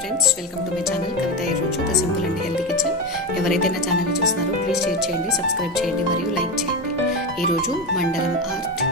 Friends welcome to my channel. Kavitha ఈరోజు రోజు the simple and healthy kitchen. ఎవరైతే నా ఛానల్ చూస్తున్నారో ప్లీజ్ షేర్ చేయండి సబ్స్క్రైబ్ చేయండి మరియు లైక్ చేయండి. ఈరోజు మండలం art.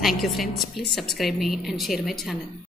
Thank you friends. Please subscribe me and share my channel.